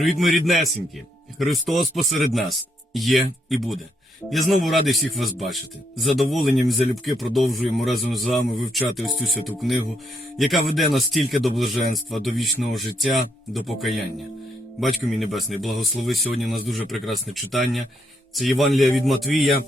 Привіт, мої ріднесенькі! Христос посеред нас є і буде. Я знову радий всіх вас бачити. Задоволенням і залюбки продовжуємо разом з вами вивчати ось цю святу книгу, яка веде нас тільки до блаженства, до вічного життя, до покаяння. Батько мій небесний, благослови сьогодні у нас дуже прекрасне читання. Це Євангелія від Матвія,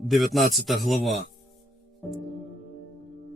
19 глава.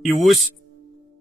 І ось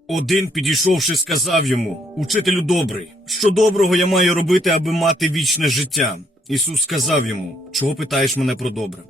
один, підійшовши, сказав йому: Учителю добрий, що доброго я маю робити, аби мати вічне життя? Ісус сказав йому: Чого питаєш мене про добре?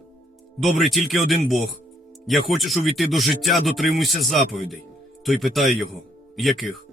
Добрий тільки один Бог. Я хочеш увійти до життя, дотримуйся заповідей. Той питає його: Яких?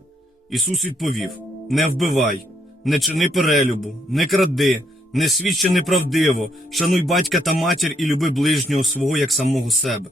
Ісус відповів: Не вбивай, не чини перелюбу, не кради, не свідчи неправдиво, шануй батька та матір і люби ближнього свого як самого себе.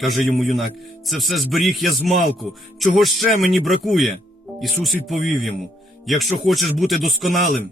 Каже йому юнак, це все зберіг я з малку. Чого ще мені бракує? Ісус відповів йому: Якщо хочеш бути досконалим,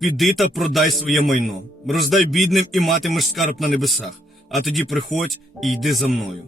піди та продай своє майно, роздай бідним і матимеш скарб на небесах, а тоді приходь і йди за мною.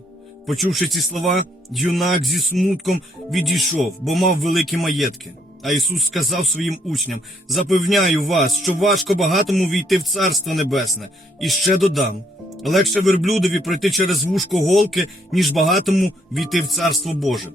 Почувши ці слова, юнак зі смутком відійшов, бо мав великі маєтки. А Ісус сказав своїм учням: Запевняю вас, що важко багатому війти в Царство Небесне, і ще додам. Легше верблюдові пройти через вушко голки, ніж багатому війти в Царство Боже.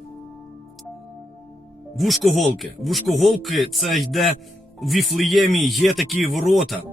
Вушко голки. Вушко голки це йде в Віфлеємі, є такі ворота.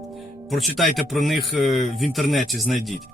Прочитайте про них е, в інтернеті, знайдіть.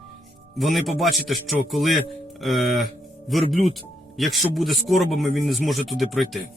Вони побачите, що коли е, верблюд, якщо буде з коробами, він не зможе туди пройти.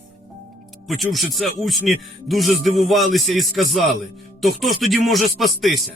Почувши це, учні дуже здивувалися і сказали: То хто ж тоді може спастися?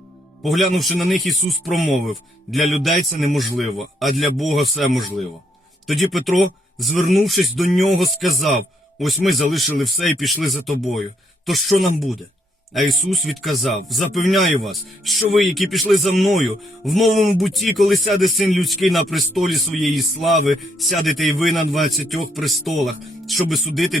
Поглянувши на них, Ісус промовив: для людей це неможливо, а для Бога все можливо. Тоді Петро, звернувшись до нього, сказав: Ось ми залишили все і пішли за тобою. То що нам буде? А Ісус відказав: Запевняю вас, що ви, які пішли за мною, в новому буті, коли сяде син людський на престолі своєї слави, сядете й ви на дванадцятьох престолах, щоби судити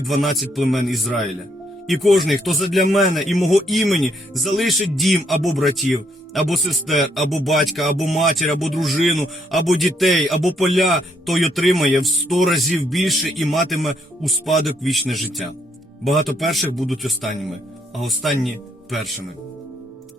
дванадцять племен Ізраїля. І кожний, хто задля мене і мого імені залишить дім або братів, або сестер, або батька, або матір, або дружину, або дітей, або поля, той отримає в сто разів більше і матиме у спадок вічне життя. Багато перших будуть останніми, а останні першими.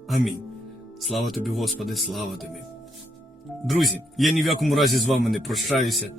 Амінь. Слава тобі, Господи, слава тобі. Друзі, я ні в якому разі з вами не прощаюся.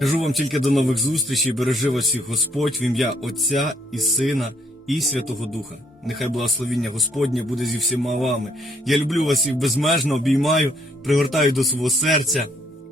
Кажу вам тільки до нових зустрічей, бережи вас всіх Господь в ім'я Отця і Сина і Святого Духа. Нехай благословіння Господнє буде зі всіма вами. Я люблю вас всіх безмежно, обіймаю, пригортаю до свого серця.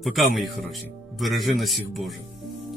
Пока, мої хороші, бережи нас всіх Боже.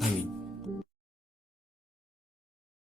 Амінь.